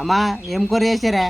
అమ్మా ఏం కూర చేసారా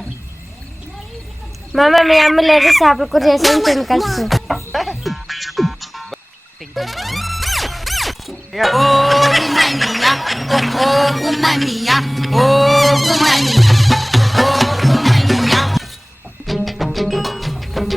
మామ మీ అమ్మ లేదు చేపల కూర చేసాను తిని కలిసి.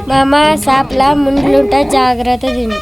మామ చేపల ముండ్లుంటా జాగ్రత్త తిను.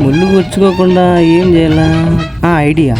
ముళ్ళు గుచ్చుకోకుండా ఏం చేయాలా? ఆ, ఐడియా.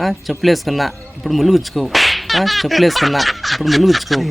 ఆ, చెప్పులు వేసుకున్నా ఇప్పుడు ముళ్ళు గుచ్చుకోవు. ఆ, చెప్పులు వేసుకున్నా ఇప్పుడు ముళ్ళు గుచ్చుకోవు.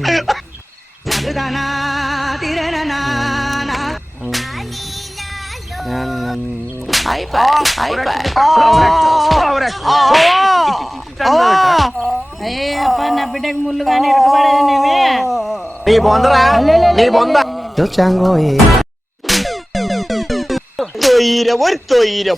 నా బిడ్డకి ముళ్ళు కానీ ఇరుకుపడేది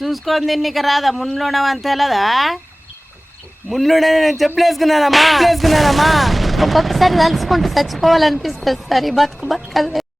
చూసుకొని తిన్నికి రాదా ముందులో అని తెలదా? ముళ్ళు నేను చెప్పులు వేసుకున్నానమ్మా వేసుకున్నానమ్మా ఒక్కొక్కసారి తలుచుకుంటూ చచ్చిపోవాలనిపిస్తుంది సార్ ఈ బతుకు బతకలే